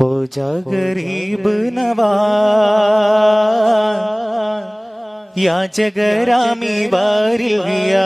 हो जा गरीब नवाज़ या जगरामी बारिया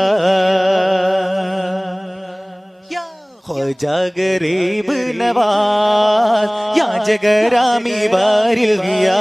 हो जा गरीब नवाज़ या जगरामी बारिया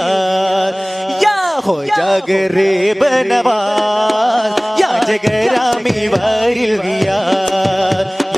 या हो जा गरीब नवाज़ या जगरामी वारिया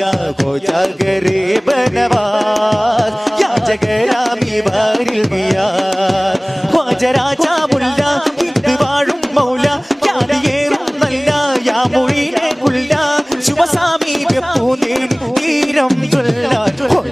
या हो जा गरीब नवाज़ या ജഗരാമി വാരിൽവിയ ഖ്വാജരാജാമുല്ല ഇത് വാഴും മൗല യാതിയേറും നല്ല യാ മൊഴിനെ കുല്ല ശുഭസാമീപ്യപ്പൂനേ തീരം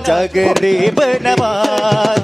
ജഗരേ ബനവാസ്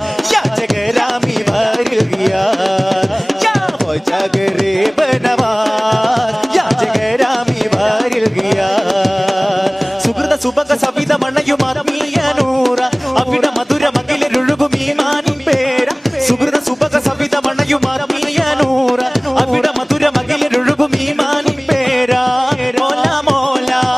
സുഹൃത സുഭക സവിത മണയും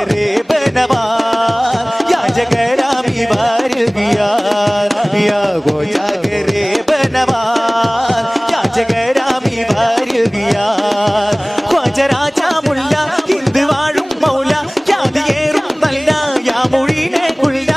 ജഗരേ ബനവാസ് യാ ജഗരാമി വാരിൽ ഗിയാസ് യാ ഗോ ജഗരേ ബനവാസ് യാ ജഗരാമി വാരിൽ ഗിയാസ് ഖ്വാജരാജാമുല്ല ഹിന്ദ് വാഴും മൗല യാതിയേറും നല്ല യാ മൊഴിനെ കുള്ള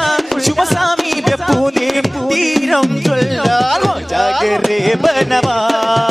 ശുഭസാമീപ്യ പൂനേം തീരം ചൊല്ലാൽ ജാഗരേ ബനവാസ്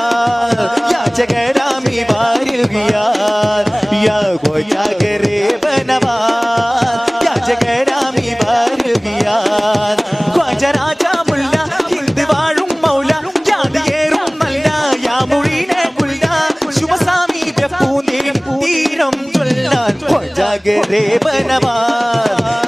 ഖ്വാജഗരേ ബനവാ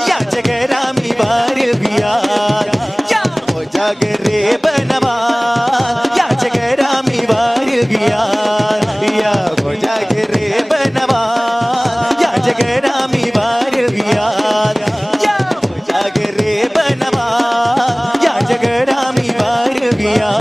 യാ ജഗരാമി വാരിൽ ഗിയാ യാ ഖ്വാജഗരേ ബനവാ യാ ജഗരാമി വാരിൽ ഗിയാ യാ ഖ്വാജഗരേ ബനവാ യാ ജഗരാമി വാരിൽ ഗിയാ യാ ഖ്വാജഗരേ ബനവാ യാ ജഗരാമി വാരിൽ ഗിയാ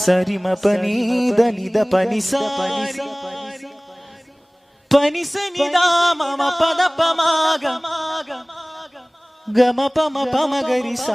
സരിമ പനീത നിത പനിസ പനിസ നിദാ മമ പദ പമാഗ ഗമ പമ പമ ഗരിസ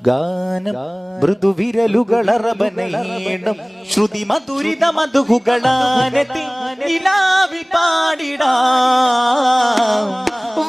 ഗാനം മൃദുവിരലുകളറബനീണം ശ്രുതി മധുരിത മധുഹുകളാനത്തി ഇലാവി പാടിടാം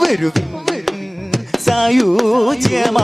വരുവിൻ സായൂജ്യമായി.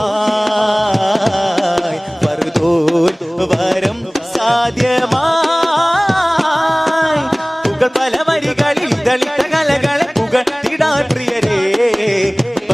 പറുതോൽ വരം സാധ്യമായി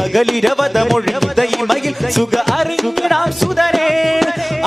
പകലിരവത മൊഴിതയിമയിൽ സുഖ അറിഞ്ഞിടാം സുതരേ.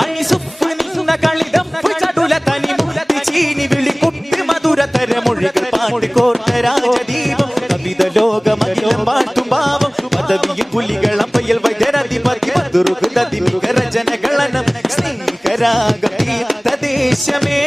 അണിസുഫ് നിന്ന കളിതം ചടുല തനി മുലത്തി ചീനി വിളി കുട്ടി മധുര തരമൊഴികൾ പാട്ട് കോർത്ത രാജദീപം. കവിത ലോകമകിലം പാട്ടും ഭാവം പദവിയും പുലികളം പയ്യൽ വൈദ്യരധിപതി മധുരുഹൃതി മികരജനകളനം സ്നേഹരാഗതീ ദേശമേ.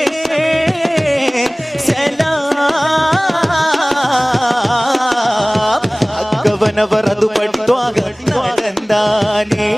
നടന്താനേ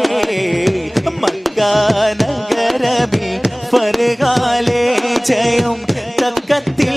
മക്കാനഗരബി ഫർഗാലേ ജയം തക്കത്തിൽ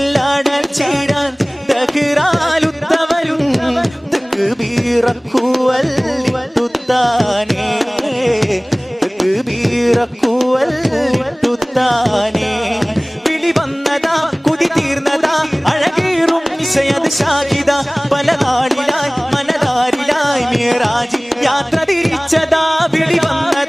യാത്ര തിരിച്ചതാ വിളി വന്നതാ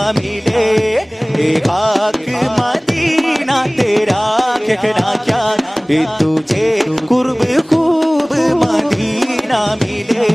मदीना मिले ए आग मदीना तेरा कहना क्या है तुझे कुर्ब खूब मदीना मिले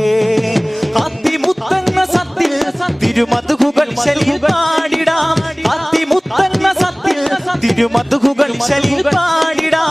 അതിമുത്തങ്ങ സത്തിൽ തിരുമതുകുകൾ ശലിൽ പാടിടാം അതിമുത്തങ്ങ സത്തിൽ തിരുമതുകുകൾ ശലിൽ പാടിടാം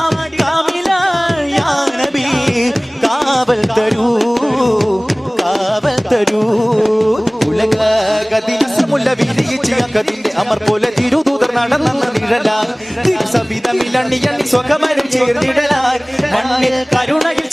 അക്കതിന്റെ അമർ പോലെ തിരുദൂതർ നടന്ന മണ്ണിൽ കരുണയിൽ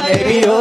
നബിയോ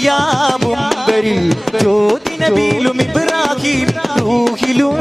അമ്പിയാമുമ്പരിൽ ജ്യോതിനബിയിലും ഇബ്രാഹിം റൂഹിലും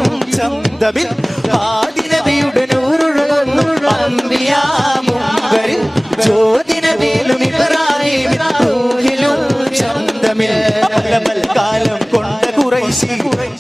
അമ്പിയാമുമ്പരിൽ ജ്യോതിനബിയിലും ഇബ്രാഹിം റൂഹിലും ചന്തമിൽ അലമൽ കാലം കൊണ്ട കുറൈശി.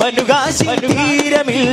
മനുകാശി തീരമിൽ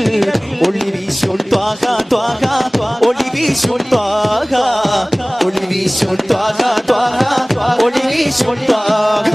ഒളി വീശും ത്വാഹ ത്വാഹ ഒളി വീശും ത്വാഹ. ഒളി വീശും ത്വാഹ ത്വാഹ ഒളി വീശും ത്വാഹ.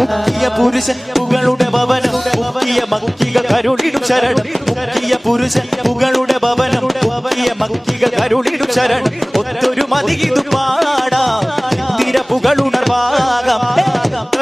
മുക്കിയ പുരുഷൻ പുകളുടെ ഭവനം മുക്കിയ മക്കിക കരുളിടും ശരണം മുക്കിയ പുരുഷൻ പുകളുടെ ഭവനം മുക്കിയ മക്കിക കരുളിടും ശരണം ഒത്തൊരു മതികിതു പാടാ തിരപ്പുകളുണർവാകം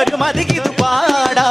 ഒരു മതികിതു പാടാ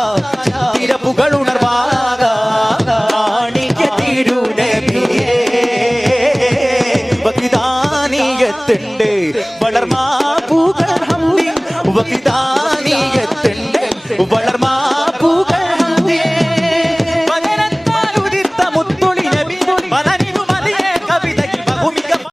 തിരപ്പുകളുണർവാകാം മാണിക്യ തിരുനബിയേ. ഭക്തിദാനീയത്തിന്റെ